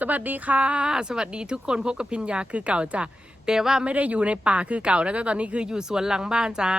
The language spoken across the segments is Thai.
สวัสดีค่ะ สวัสดีทุกคนพบกับพิญญาคือเก่าจ้ะแต่ว่าไม่ได้อยู่ในป่าคือเก่านะจ๊ะตอนนี้คืออยู่สวนหลังบ้านจ้า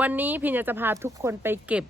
วันนี้พิญญาจะพาทุกคนไปเก็บ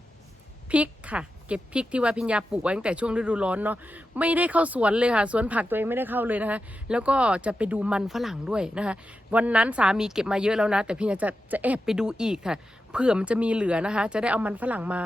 พริกค่ะ เก็บพริกที่ว่าพิญญาปลูกไว้ตั้งแต่ช่วงฤดูร้อนเนาะไม่ได้เข้าสวนเลยค่ะ สวนผักตัวเองไม่ได้เข้าเลยนะคะ แล้วก็จะไปดูมันฝรั่งด้วยนะคะ วันนั้นสามีเก็บมาเยอะแล้วนะ แต่พิญญาจะจะแอบไปดูอีกค่ะเผื่อมันจะมีเหลือนะคะ จะได้เอามันฝรั่งมา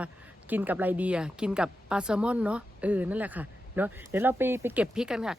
กินกับไรเดีอะกินกับปลาแซลมอนเนาะเออนั่นแหละค่ะ เนาะเดี๋ยวเราไปไปเก็บพริกกันค่ะ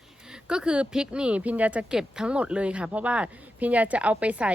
ก็คือพริกนี่พิญญาจะเก็บทั้งหมดเลยค่ะ เพราะว่าพิญญาจะเอาไปใส่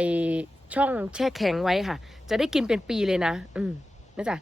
ช่องแช่แข็งไว้ค่ะ จะได้กินเป็นปีเลยนะ อืมนะจ๊ะ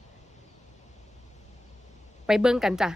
ไปเบิ้งกันจ้ะ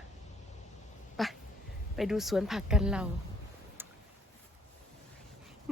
ไปไปดูสวนผักกันเรา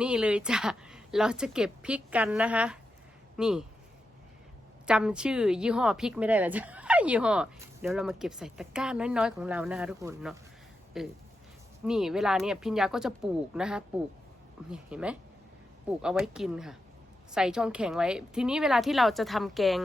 นี่เลยจ้ะเราจะเก็บพริกกันนะคะ นี่จำชื่อยี่ห้อพริกไม่ได้แล้วจ้ะยี่ห้อ เดี๋ยวเรามาเก็บใส่ตะกร้าน้อยๆของเรานะคะทุกคนเนาะ เออนี่เวลาเนี่ยพิญญาก็จะปลูกนะคะปลูกเห็นไหมปลูกเอาไว้กินค่ะ ใส่ช่องแข็งไว้ ทีนี้เวลาที่เราจะทำแกง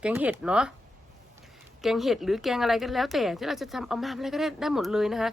แกงเห็ดเนาะแกงเห็ดหรือแกงอะไรก็แล้วแต่ที่เราจะทำเอามาอะไรก็ได้ได้หมดเลยนะคะ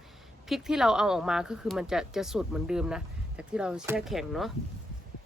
พริกที่เราเอาออกมาก็คือมันจะจะสดเหมือนเดิมนะจากที่เราแช่แข็งเนาะ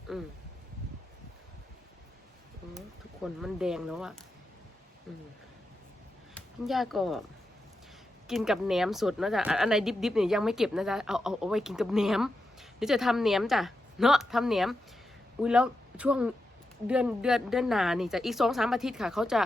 อืมทุกคนมันแดงแล้วอะอืมพิญญาก็ กินกับแหนมสดนะจ๊ะอันไหนดิบๆเนี่ยยังไม่เก็บนะจ๊ะเอาเอาเอาไว้กินกับแหนมเดี๋ยวจะทำแหนมจ้ะเนาะทำแหนมอุ้ยแล้วช่วงเดือนเดือนเดือนหนานี่จะอีกสองสามอาทิตย์ค่ะ เขาจะ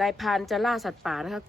นายพานจะล่าสัตว์ป่านะครับ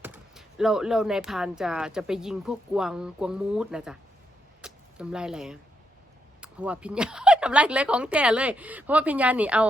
เราเรานายพานจะจะไปยิงพวกกวางกวางมูดนะจ๊ะน้ำลายไหลอะเพราะว่าพิญญาน้ำลายไหลของแต่เลย เพราะว่าพิญญานี่เอา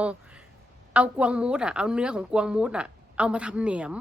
เอากวางมูดอะเอาเนื้อของกวางมูดอะ เอามาทำแหนม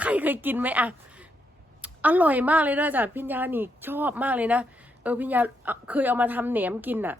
ใครเคยกินไหมอะ อร่อยมากเลยนะจ๊ะพิญญานี่ชอบมากเลยนะเออพิญญาเคยเอามาทำแหนมกินอะ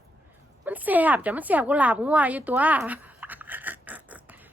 มันแสบจ้ะมันแสบกว่าหลาบงัวอยู่ตัว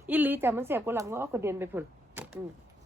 อีหลีจ้ะมันแสบกว่าหลาบงัวเอากระเด็นไปพุ่น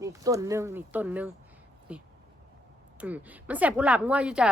นี่ต้นหนึงนี่ต้นหนึงนี่ อืมมันแสบกว่าหลาบงัวอยู่จ้ะ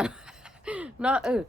เนาะเออ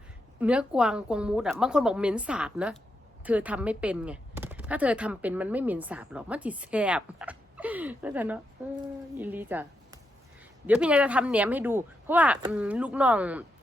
เนื้อกวางกวางมูดอะบางคนบอกเหม็นสาบนะเธอทำไม่เป็นไงถ้าเธอทำเป็นมันไม่เหม็นสาบหรอกมันจิแสบนั่นแหละเนาะอิลีจ้ะ เดี๋ยวพี่ยาจะทำแหนมให้ดู เพราะว่าลูกน้อง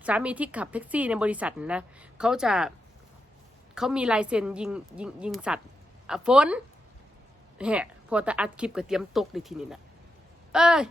สามีที่ขับแท็กซี่ในบริษัทนะเขาจะเขามีลายเซ็นยิงยิงยิงสัตว์อฝนแฮะพอแต่อัดคลิปก็เตรียมตกเลยทีนี้นะเอ้ย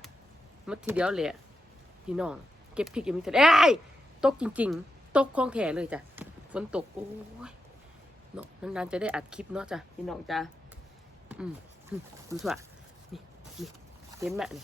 มัดทีเดียวเลยอะพี่น้อง เก็บพริกยังมีแต่เอ้ยตกจริง ๆ ตกคลองแถเลยจ้ะฝนตกโอ้ยเนาะนานๆจะได้อัดคลิปเนาะจ้ะพี่น้องจ้ะอืมอืมดูสิวะนี่นี่เห็นไหมนี่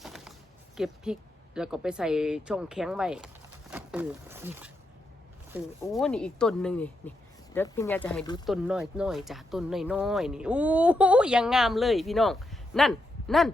เก็บพริก แล้วก็ไปใส่ช่องแข็งไว้เออนี่เออโอ้นี่อีกต้นหนึ่งนี่นี่เดี๋ยวพี่ยาจะให้ดูต้นน้อยน้อยจ้ะต้นน้อยน้อยนี่โอ้ยังงามเลยพี่น้อง นั่นนั่น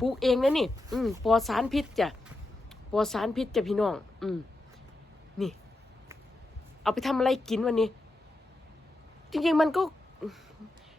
ปลูกเองนะนี่ อืมปอสารพิษจ้ะปอสารพิษจ้ะพี่น้อง อืมนี่ เอาไปทำอะไรกินวันนี้ จริงๆมันก็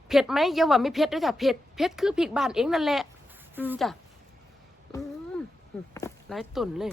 เผ็ดไหมอย่าว่าไม่เผ็ดด้วยจ้ะเผ็ดเผ็ดคือพริกบ้านเองนั่นแหละ อืมจ้ะอืม หลายต้นเลย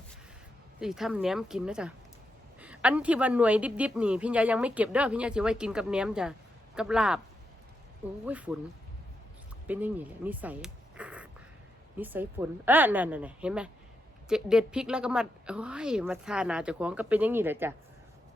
สิทำแหนมกินนะจ๊ะอันที่ว่าหน่วยดิบๆนี่พี่ยายังไม่เก็บเด้อพี่ยาจะไว้กินกับแหนมจ้ะกับลาบโอ้ยฝน เป็นอย่างนี้แหละนิสัยนิสัยฝนอะนั่นน่ะเห็นไหมเจเด็ดพริกแล้วก็มาโอ้ยมาทานาเจ้าของก็เป็นอย่างนี้แหละจ้ะ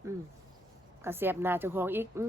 อืมกระแสบนาเจ้าของอีกอื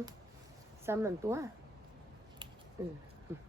ซ้ำนั่นตัวเออ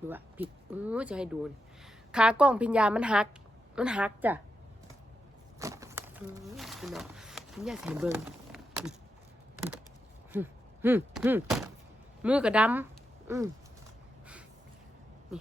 ดูว่าพริกอือจะให้ดูขากล้องพิญญามันหัก มันหักจ้ะ พี่น้องผมอยากใส่เบิงหึหึหึมือกระดำอืมนี่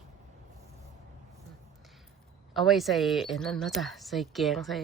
เอาไว้ใส่ไอ้นั่นเนาะจ้ะใส่แกงใส่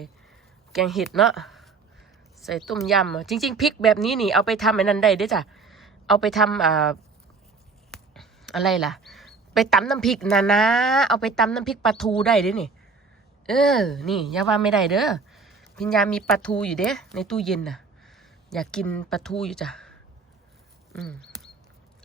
แกงเห็ดเนาะใส่ต้มยำจริง ๆพริกแบบนี้นี่เอาไปทำไอ้นั่นได้ด้วยจ้ะเอาไปทำอ่าอะไรล่ะ ไปตำน้ำพริกนะนะ เอาไปตำน้ำพริกปลาทูได้ด้วยนี่ เออ นี่อย่าว่าไม่ได้เด้อ พิญญามีปลาทูอยู่เด้ในตู้เย็นน่ะ อยากกินปลาทูอยู่จ้ะอืม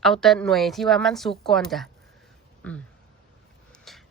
เอาแต่หน่วยที่ว่ามันสุกก่อนจ้ะอืม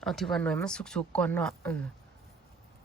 เอาที่ว่าหน่วยมันสุกๆก่อนเนาะเออ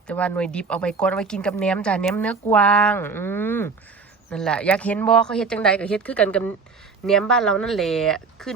แต่ว่าหน่วยดิบเอาไปก่อนไว้กินกับแหนมจ้ะแหนมเนื้อกวาง อืมนั่นแหละอยากเห็นบ่เขาเฮ็ดจังใดก็เฮ็ดคือกันกับแหนมบ้านเรานั่นแหละคือ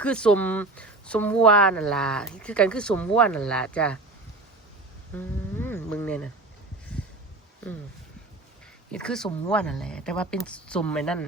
คือสมสมวัวนั่นล่ะคือกันคือสมวัวนั่นล่ะจ้ะอืมมึงเนี่ยนะ อืมเฮ็ดคือสมวัวนั่นแหละ แต่ว่าเป็นสมไอ้นั่น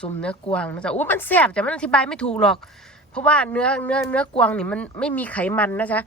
สมเนื้อกวางนะจ๊ะโอ้มันแซ่บแต่มันอธิบายไม่ถูกหรอก เพราะว่าเนื้อเนื้อเนื้อกวางนี่มันไม่มีไขมันนะจ๊ะ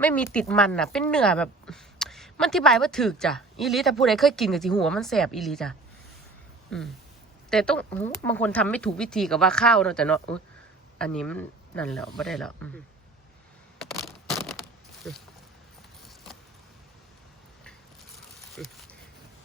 ไม่มีติดมันอะ เป็นเนื้อแบบ มันอธิบายว่าถูกจ้ะอีลีแต่ผู้ใดเคยกินก็สิหัวมันแซ่บอีลีจ้ะอืม แต่ต้องบางคนทำไม่ถูกวิธีกับว่าข้าวเนาะแต่เนาะอันนี้มันนั่นแล้วไม่ได้แล้วอืม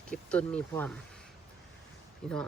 เก็บต้นนี้พร้อม พี่น้อง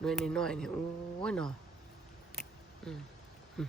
หน่วยน้อยๆเนี่ยโอ้ยเนาะอืมอืม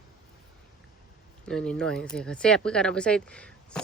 หน่วยน้อยๆเสียก็แซ่บเพื่อกันเอาไปใส่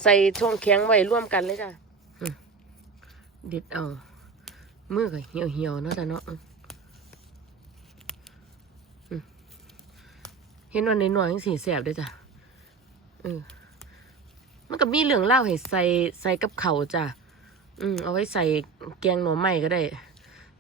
ใส่ช่องแข็งไว้ร่วมกันเลยจ้ะเด็ดเอามือก็เหี่ยวเหี่ยวเนาะแต่เนาะเห็นว่าในหน่อยยังสีแสบด้วยจ้ะเออมันก็มีเหลืองเล่าให้ใส่ใส่กับเขาจ้ะ อืมเอาไว้ใส่แกงหน่อไม้ก็ได้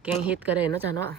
แกงเฮ็ดก็ได้นะจ้ะเนาะ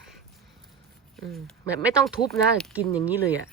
อืมแบบไม่ต้องทุบนะกินอย่างนี้เลยอะ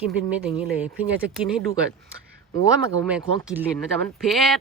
กินเป็นเม็ดอย่างนี้เลยพี่ยาจะกินให้ดูกับโอ้มันกับแมงของกินเล่นนะจ๊ะมันเผ็ด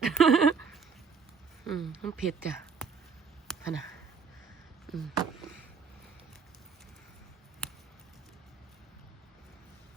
อืมมันเผ็ดจ้ะพะนะอืม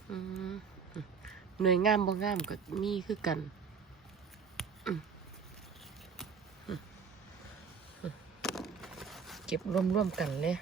อืมหน่วยงามบ่งามก็มีคือกันอืมอืมอืม เก็บร่วมๆกันเลย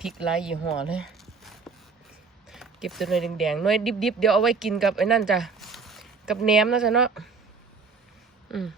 พริกหลายยี่ห้อเลย เก็บตัวหน่วยแดงๆหน่วยดิบๆ เดี๋ยวเอาไว้กินกับไอ้นั่นจ้ะ กับแหนมนะจ๊ะเนาะ อืม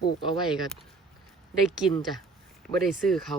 ปลูกเอาไว้ก็ได้กินจ้ะไม่ได้ซื้อเขา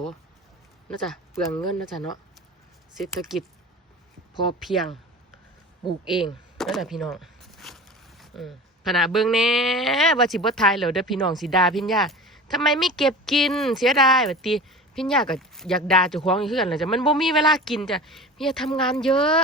นะจ๊ะเปลืองเงินนะจ๊ะเนาะ เศรษฐกิจพอเพียงปลูกเองนั่นแหละพี่น้อง อืม ขนาดเบิ่งแน่ว่าสิบ่ทายแล้วเด้อพี่น้องสิดาพิญญาทำไมไม่เก็บกินเสียดายแบบตีพิญญาก็อยากด่าเจ้าของอยู่อกันแหละจ้ะมันบ่มีเวลากินจ้ะพี่ยาทำงานเยอะ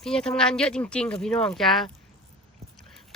พี่ยาทำงานเยอะจริงๆค่ะพี่น้องจ้า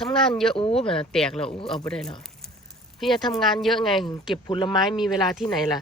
ทำงานเยอะอู้มันแตกแล้วอู้เอาไปได้แล้วพี่ยาทำงานเยอะไงเก็บผลไม้มีเวลาที่ไหนล่ะ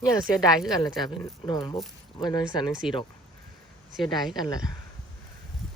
เนี่ยก็เสียดายคือกันละจ้ะเป็นน้องบ่วันนั้นสันหนังสีดอก เสียดายกันแหละ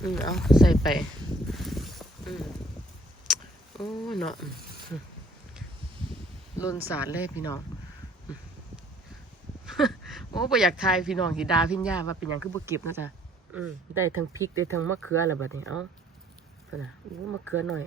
อืมเอาใส่ไป โอ้เนาะอืมลนสาดเลยพี่น้องอืมโอ้บ่อยากทายพี่น้องสิดาพิญญาว่าเป็นหยังคือบ่เก็บนะจ๊ะอืมได้ทั้งพริกได้ทั้งมะเขือแล้วบัดนี้เอ้าเพิ่นน่ะอู้มะเขือหน่อย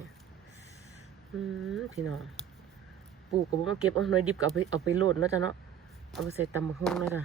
อืมพี่น้องปลูกก็บ่มาเก็บเอาหน่อยดิบก็เอาไปเอาไปโลดเนาะจ้ะเนาะเอาไปใส่ตำบักหุ่งเนาะจ้ะ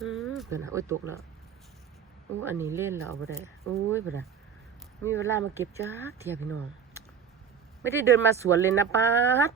อืมเพิ่นน่ะโอ้ยตกแล้วโอ้อันนี้เล่นแล้วเอาบ่ได้โอ้ยเพิ่นน่ะมีเวลามาเก็บจ้าเทียพี่น้อง ไม่ได้เดินมาสวนเลยนะป้าด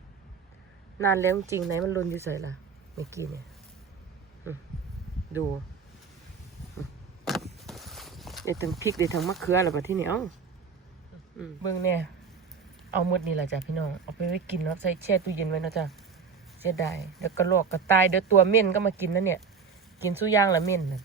นานแล้วจริงไหนมันหลนอยู่ใส่ละเมื่อกี้เนี่ยดูเดี๋ยวทั้งพริกเดี๋ยวทั้งมะเขืออะไรแบบที่เนียวอืมเบิ่งเนี่ยเอาหมดนี่แหละจ้ะพี่น้อง เอาไปไว้กินเนาะใส่แช่ตู้เย็นไว้เนาะจ้ะเสียดายเดี๋ยวกระโหลกกระตายเดี๋ยวตัวเม่นก็มากินนะเนี่ย กินสู้ย่างละเม่นน่ะ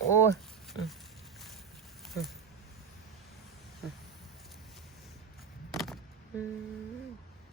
โอ้ย อืม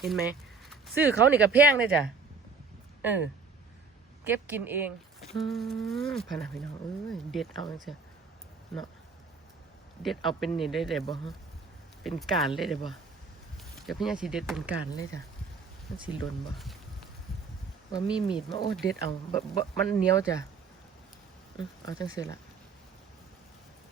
เห็นไหมซื้อเขานี่ก็แพงเลยจ้ะเออ เก็บกินเอง อืมพะนะพี่น้องเอ้ยเด็ดเอาจ้ะเนาะเด็ดเอาเป็นนี่ได้ได้บ่ฮะเป็นการเลยได้บ่เดี๋ยวพี่ยาสิเด็ดเป็นการเลยจ้ะมันสิหล่นบ่ว่ามีมีดมาโอ้เด็ดเอาบบ่มันเหนียวจ้ะเอาจังเสียละ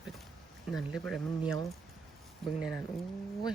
เป็นนั่นเลยบ่ได้มันเหนียวเบิ่งในนั้นโอ้ย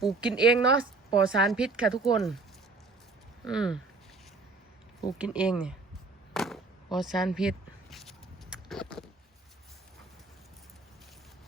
ปลูกกินเองเนาะปลอดสารพิษค่ะทุกคน อืมปลูกกินเองเนี่ยปลอดสารพิษ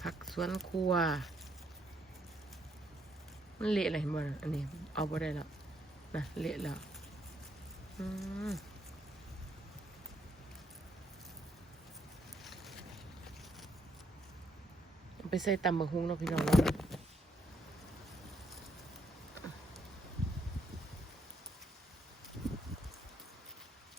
ผักสวนครัว มันเละอะไรเห็นบ่นอันนี้ เอาไปได้แล้วนะเละแล้วอืมไปใส่ตำบักฮุ้งเนาะพี่น้องเนาะ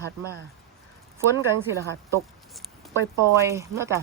พัดมาฝนกันสิละค่ะ ตกปล่อยๆเนาะจ้ะ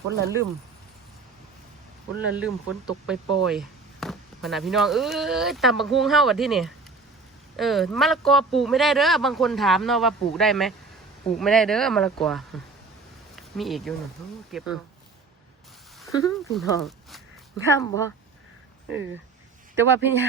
ฝนละลืมฝนละลืมฝนตกปล่อยๆขนาดพี่น้องเอ้ยตำบักฮุงเฮ้ากันที่นี่เออมะละกอปลูกไม่ได้เด้อบางคนถามเนาะว่าปลูกได้ไหมปลูกไม่ได้เด้อมะละกอมีอีกอยู่หนึ่งเก็บเอาพี่น้องงามบ่เออแต่ว่าพี่ยา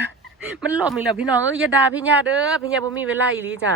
มันหลมอีกแล้วพี่น้องเอ้ยอย่าด่าพี่ยาเด้อพี่ยาบ่มีเวลาอีหลีจ้ะ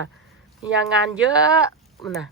ยางานเยอะมันนะ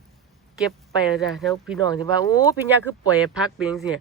เก็บไปแล้วจ้ะแล้วพี่น้องสิว่าโอ้พี่ยาคือปล่อยพักเป็นจังซี่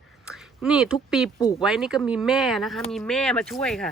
นี่ทุกปีปลูกไว้นี่ก็มีแม่นะคะ มีแม่มาช่วยค่ะ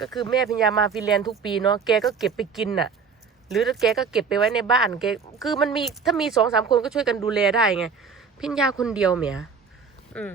ก็คือแม่พี่ยามาฟินแลนด์ทุกปีเนาะแกก็เก็บไปกินน่ะ หรือแกก็เก็บไปไว้ในบ้านแกคือมันมีถ้ามีสองสามคนก็ช่วยกันดูแลได้ไงพี่ยาคนเดียวเมียอืม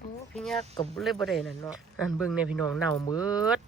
โอ้พี่ยากับเลยบ่ได้นั่นเนาะอันเบิ่งเนี่ยพี่น้องเน่าเมืด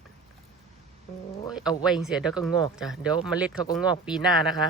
โอ้ ยเอาไว้จังเสียเดี๋ยวก็งอกจ้ะเดี๋ยวเมล็ดเขาก็งอกปีหน้านะคะ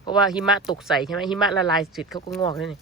เพราะว่าหิมะตกใส่ใช่ไหมหิมะละลายเสร็จเขาก็งอกเลยนี่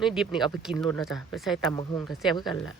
นี่ดิบนี่เอาไปกินรุนเนาะจ้ะไปใส่ตำบักฮุงกับแซ่บเพื่อกันละ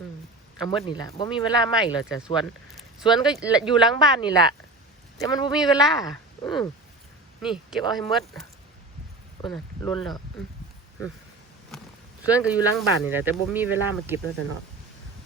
อืมเอาหมดนี่แหละบ่มีเวลามาอีกแล้วจ้ะสวนสวนก็อยู่หลังบ้านนี่แหละแต่มันบ่มีเวลา อืมนี่ เก็บเอาให้หมดโอ้นั่นล้นแล้วอืมอืมสวนก็อยู่หลังบ้านนี่แหละแต่บ่มีเวลามาเก็บแล้วจ้ะเนาะ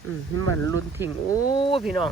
อืมมันลุนทิ้งโอ้พี่น้อง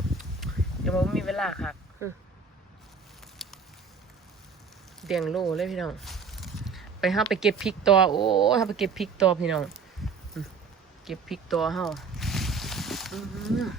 เดี๋ยวบ่มีเวลาค่ะอืมเดียงโลเลยพี่น้อง ไปห้าไปเก็บพริกตัวโอ้ยห้าไปเก็บพริกตัวพี่น้องอืมเก็บพริกตัวเฮาอืม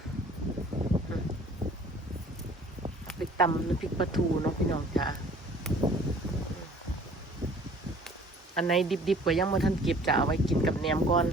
ไปตำน้ำพริกปลาทูเนาะพี่น้องจ้าอันไหนดิบๆก็ยังมาทันเก็บจะเอาไว้กินกับแหนมก่อน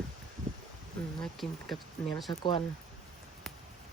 อืมไว้กินกับแหนมซะก่อน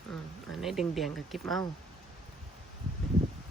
อืมอันไหนแดงๆก็เก็บเอา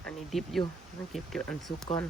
อันนี้ดิบอยู่ต้องเก็บเก็บอันสุกก่อน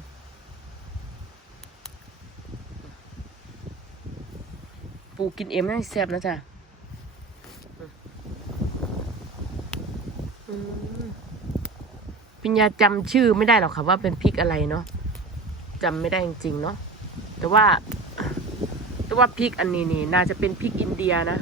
ปูกินเอ็มน่าแซ่บนะจ๊ะปิญญาจำชื่อไม่ได้หรอกค่ะว่าเป็นพริกอะไรเนาะจำไม่ได้จริงๆเนาะแต่ว่า แต่ว่าพริกอันนี้นี่น่าจะเป็นพริกอินเดียนะ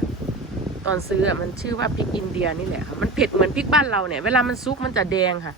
ตอนซื้ออะมันชื่อว่าพริกอินเดียนี่แหละค่ะมันเผ็ดเหมือนพริกบ้านเราเนี่ยเวลามันซุกมันจะแดงค่ะ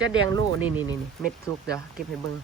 จะแดงโล่นี่นี่นี่นี่เม็ดซุกเดี๋ยวเก็บให้เบิ้ง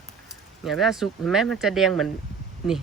เนี่ยเวลาซุกเห็นไหมมันจะแดงเหมือนนี่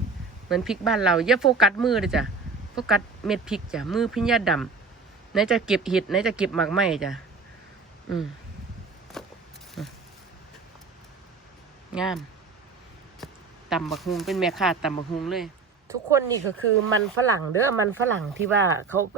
เหมือนพริกบ้านเราอย่าโฟกัสมือเลยจ้ะโฟกัสเม็ดพริกจ้ะมือพิญญาดำไหนจะเก็บเห็ดไหนจะเก็บหมากไหมจ้ะอืมงามตำบักฮุงเป็นแม่ค้าตำบักฮุงเลย ทุกคนนี่ก็คือมันฝรั่งเด้อมันฝรั่งที่ว่าเขาไป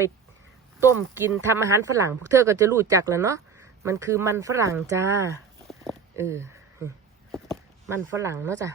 ต้มกินทำอาหารฝรั่งพวกเธอก็จะรู้จักแล้วเนาะมันคือมันฝรั่งจ้าเออมันฝรั่งเนาะจ้ะ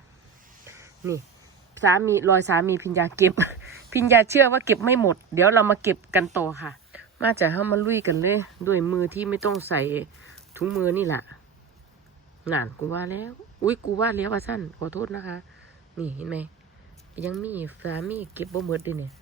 นี่สามีรอยสามีพิญญาเก็บ พิญญาเชื่อว่าเก็บไม่หมด เดี๋ยวเรามาเก็บกันต่อค่ะ มาจากเข้ามาลุยกันเลยด้วยมือที่ไม่ต้องใส่ถุงมือนี่แหละงานกูว่าแล้ว อุ้ยกูว่าแล้วว่าสั้นขอโทษนะคะ นี่เห็นไหมยังมีสามีเก็บบ่หมดด้วยเนี่ย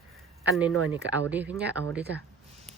อันน้อยๆนี่ก็เอาดิพี่ย่าเอาดิจ้ะ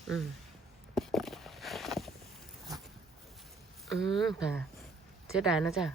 อืมอืมค่ะเสียดายนะจ้ะ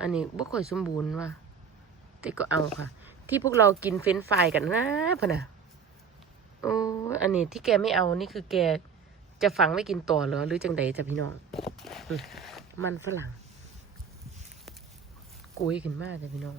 อันนี้บ่ค่อยสมบูรณ์ว่ะแต่ก็เอาค่ะ ที่พวกเรากินเฟรนช์ฟรายกันนะพะนะโอ้อันนี้ที่แกไม่เอานี่คือแกจะฝังไม่กินต่อเหรอ หรือจังใดจ้ะพี่น้องอมมันฝรั่งกุยขึ้นมากจ้ะพี่น้อง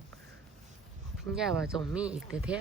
พี่ย่าว่าส่งมีอีกแต่แท้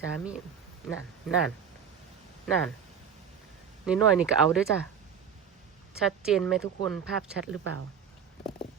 สามีนั่นนั่น นั่นนี่น้อยนี่ก็เอาด้วยจ้ะ ชัดเจนไหมทุกคนภาพชัดหรือเปล่า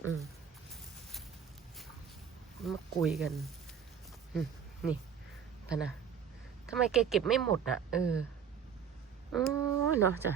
อืมมากุยกันนี่พนะทำไมแกเก็บไม่หมดอะ เออโอ้ยเนาะจ้ะ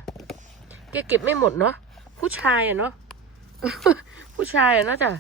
แกเก็บไม่หมดเนาะผู้ชายอะเนาะผู้ชายอะเนาะจ้ะ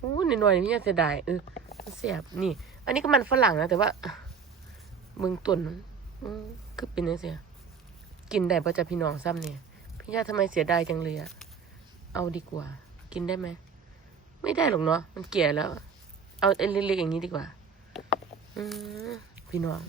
อู้หน่อยๆนี่จะเสียดายเออเสียบนี่ อันนี้ก็มันฝรั่งนะแต่ว่าเมืองตุนมันอืม คือเป็นยังเสียกินได้ปะจ๊ะพี่น้องซ้ำเนี่ย พี่ย่าทำไมเสียดายจังเลยอะเอาดีกว่า กินได้ไหม ไม่ได้หรอกเนาะ มันแก่แล้ว เอาเล็กๆอย่างนี้ดีกว่า อืมพี่น้อง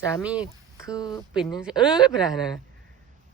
สามีคือเป็นยังไงเออเป็นอะไรนะ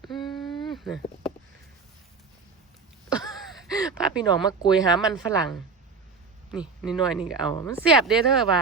อืมนะพาพี่น้องมากุยหามันฝรั่ง นี่นี่หน่อยนี่ก็เอา มันเสียบเด้อเธอว่า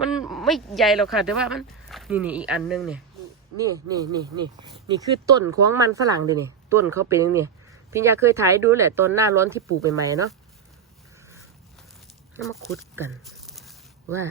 มันไม่ใหญ่หรอกค่ะ แต่ว่ามัน นี่นี่อีกอันนึงเนี่ย นี่นี่นี่นี่นี่คือต้นของมันฝรั่งเด้อนี่ต้นเขาเป็นอย่างนี้พี่ยาเคยถ่ายดูแหละต้นหน้าร้อนที่ปลูกใหม่ๆเนาะแล้วมาขุดกัน ว่า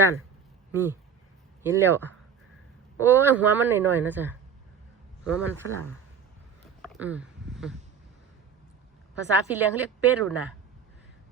นั่น นี่เห็นแล้วโอ้ยหัวมันหน่อยๆนะจ๊ะหัวมันฝรั่ง อืมภาษาฟินแลนด์เขาเรียกเปรูนา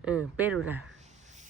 เออเปรูนา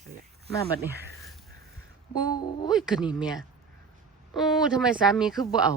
นั่นแหละมาบัดนี้บุ้ยกะนี่เมีย อ้ทำไมสามีคือบ่เอา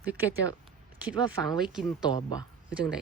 หรือแกจะคิดว่าฝังไว้กินต่อบ่หรือจังใด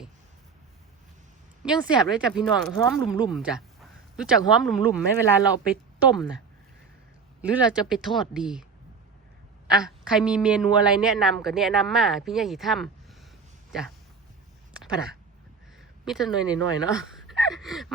ยังแสบเลยจ้ะพี่น้องหอมลุ่มๆจ้ะรู้จักหอมลุ่มๆไหมเวลาเราไปต้มนะหรือเราจะไปทอดดีอะใครมีเมนูอะไรแนะนำก็แนะนำมาพี่ยาหิทำจ้ะพะนะมีแต่หน่วยหน่อยๆเนาะ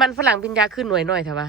มันฝรั่งพิญญาคือหน่วยหน่อยเถอะวะ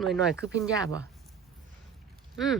หน่วยหน่อยคือพิญญาบ่ อืม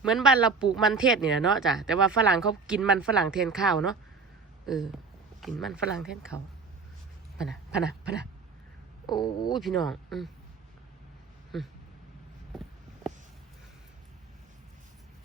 เหมือนบ้านเราปลูกมันเทศเนี่ยเนาะจ้ะแต่ว่าฝรั่งเขากินมันฝรั่งแทนข้าวเนาะเออ กินมันฝรั่งแทนข้าวพนะพนะพนะโอ้ยพี่น้อง อืมอืม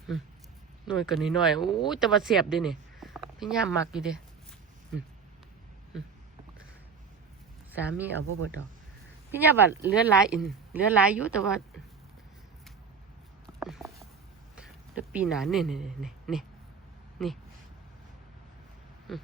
อืมหน่วยกันนิดหน่อยโอ้ยแต่ว่าเสียบด้เนี่ยพี่ย่ามมักอยู่เด้สามีเอาบ่เบิดดอก พี่ย่าว่าเลือหลายอินเลือหลายอยู่แต่ว่า แล้วปีหนาเนี่ยเนี่ยเนี่ยเนี่ยนี่อืม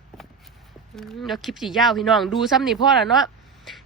อืมแล้วคลิปสียาวพี่น้องดูซ้ำนี่พ่อละเนาะ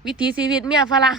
วิถีชีวิตเมียฝรั่ง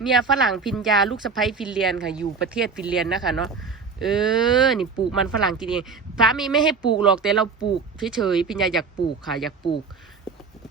เมียฝรั่งพินยาลูกสะใภ้ฟินแลนด์ค่ะ อยู่ประเทศฟินแลนด์นะคะเนาะเออ นี่ปลูกมันฝรั่งกินเองสามีไม่ให้ปลูกหรอกแต่เราปลูกเฉยๆพินยาอยากปลูกค่ะ อยากปลูก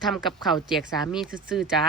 ทำกับข้าวแจกสามีซื่อๆจ้า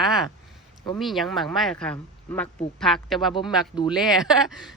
บ่ามียังหมากไม้ค่ะ มักปลูกผัก แต่ว่าบ่มักดูแล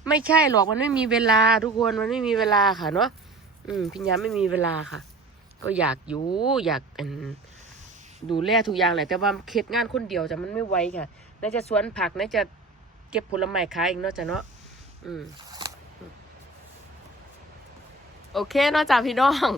ไม่ใช่หรอกมันไม่มีเวลา ทุกคนมันไม่มีเวลาค่ะเนาะอืมพิญญาไม่มีเวลาค่ะ ก็อยากอยู่อยากอันดูแลทุกอย่างแหละแต่ว่าเข็ดงานคนเดียวจะมันไม่ไหวค่ะน่าจะสวนผักน่าจะเก็บผลไม้ขายเอีกเนาะจ้ะเนาะอืมโอเคเนาะจ้ะพี่น้อง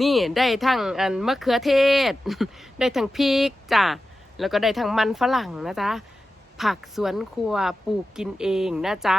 นี่ได้ทั้งอันมะเขือเทศ ได้ทั้งพริกจ้ะแล้วก็ได้ทั้งมันฝรั่งนะจ๊ะ ผักสวนครัวปลูกกินเองนะจ๊ะ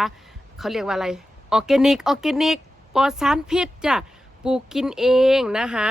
เขาเรียกว่าอะไรออร์แกนิกออร์แกนิกปลอดสารพิษจ้ะปลูกกินเองนะคะ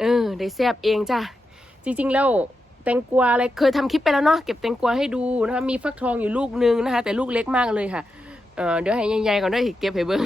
เออได้แซบเองจ้ะจริงๆแล้วแตงกวาอะไรเคยทำคลิปไปแล้วเนาะเก็บแตงกวาให้ดูนะคะมีฟักทองอยู่ลูกนึงนะคะ แต่ลูกเล็กมากเลยค่ะเออเดี๋ยวให้ใหญ่ๆก่อนได้เก็บให้เบิ้ง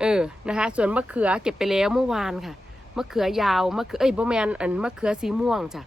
เออนะคะ ส่วนมะเขือเก็บไปแล้วเมื่อวานค่ะมะเขือยาวมะเขือเอ้ยโบแมนอันมะเขือสีม่วงจ้ะ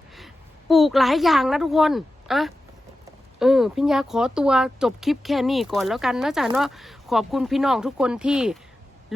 ปลูกหลายอย่างนะทุกคนอะ เออพิญญาขอตัวจบคลิปแค่นี้ก่อนแล้วกันนะจ๊ะเนาะขอบคุณพี่น้องทุกคนที่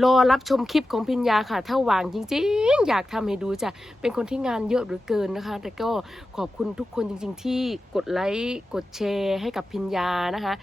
รอรับชมคลิปของพิญญาค่ะ ถ้าว่างจริงๆ อยากทำให้ดูจ้ะ เป็นคนที่งานเยอะเหลือเกินนะคะ แต่ก็ขอบคุณทุกคนจริง ๆ ที่กดไลค์กดแชร์ให้กับพิญญานะคะ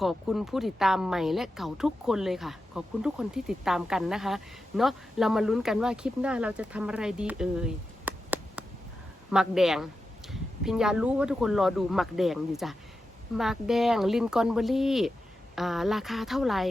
ขอบคุณผู้ติดตามใหม่และเก่าทุกคนเลยค่ะ ขอบคุณทุกคนที่ติดตามกันนะคะ เนาะเรามาลุ้นกันว่าคลิปหน้าเราจะทำอะไรดีเอ่ยหมักแดง พิญญารู้ว่าทุกคนรอดูหมักแดงอยู่จ้ะ มากแดง ลินกอนเบอรี่อ่าราคาเท่าไหร่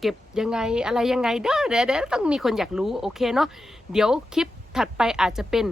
เก็บยังไงอะไรยังไงเด้อเดี๋ยวเดี๋ยวต้องมีคนอยากรู้โอเคเนาะเดี๋ยวคลิปถัดไปอาจจะเป็น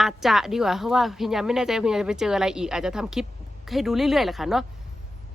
อาจจะดีกว่าเพราะว่าพิญญาไม่แน่ใจพิญญาจะไปเจออะไรอีก อาจจะทำคลิปให้ดูเรื่อยๆแหละค่ะเนาะ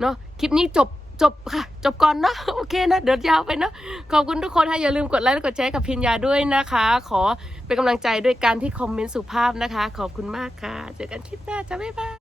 เนาะคลิปนี้จบจบค่ะ จบก่อนเนาะโอเคนะเดินยาวไปเนาะขอบคุณทุกคนค่ะอย่าลืมกดไลค์และกดแชร์กับพิญญาด้วยนะคะ ขอเป็นกำลังใจด้วยการที่คอมเมนต์สุภาพนะคะ ขอบคุณมากค่ะ เจอกันคลิปหน้าจ้าบ๊ายบาย